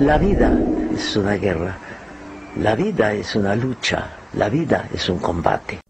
La vida es una guerra, la vida es una lucha, la vida es un combate.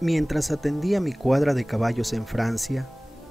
Mientras atendía mi cuadra de caballos en Francia,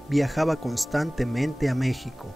viajaba constantemente a México.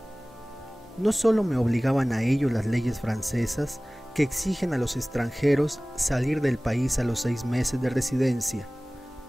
No solo me obligaban a ello las leyes francesas que exigen a los extranjeros salir del país a los seis meses de residencia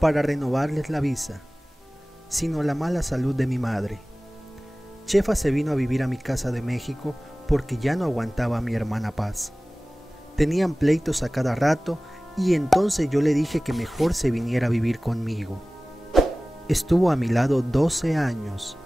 para renovarles la visa, sino la mala salud de mi madre. Chefa se vino a vivir a mi casa de México porque ya no aguantaba a mi hermana Paz. Tenían pleitos a cada rato y entonces yo le dije que mejor se viniera a vivir conmigo. Estuvo a mi lado 12 años.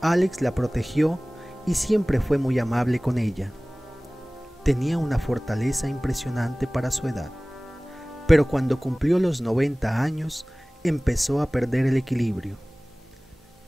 Alex la protegió y siempre fue muy amable con ella. Tenía una fortaleza impresionante para su edad, pero cuando cumplió los 90 años empezó a perder el equilibrio.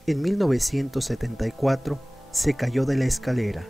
En 1974 se cayó de la escalera.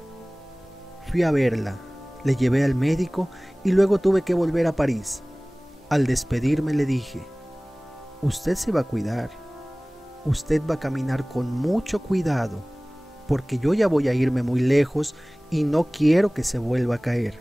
Fui a verla, le llevé al médico y luego tuve que volver a París. Al despedirme le dije, usted se va a cuidar, usted va a caminar con mucho cuidado, porque yo ya voy a irme muy lejos y no quiero que se vuelva a caer.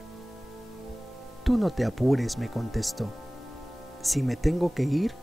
Tú no te apures, me contestó. Si me tengo que ir,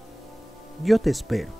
yo te espero.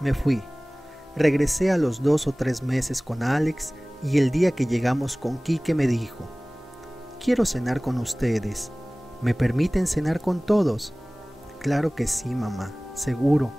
Me fui. Regresé a los dos o tres meses con Alex y el día que llegamos con Quique me dijo, quiero cenar con ustedes ¿Me permiten cenar con todos? Claro que sí, mamá, seguro.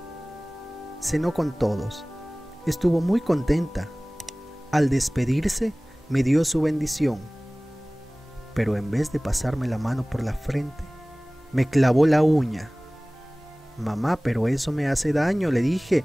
Cenó con todos. Estuvo muy contenta. Al despedirse, me dio su bendición. Pero en vez de pasarme la mano por la frente, me clavó la uña. Mamá, pero eso me hace daño, le dije.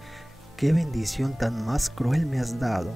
¿Qué bendición tan más cruel me has dado?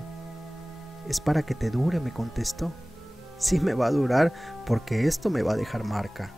Es para que te dure, me contestó. Sí me va a durar porque esto me va a dejar marca.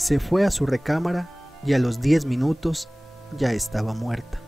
Se fue a su recámara y a los 10 minutos ya estaba muerta.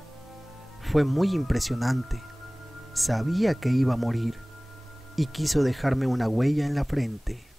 Fue muy impresionante. Sabía que iba a morir y quiso dejarme una huella en la frente.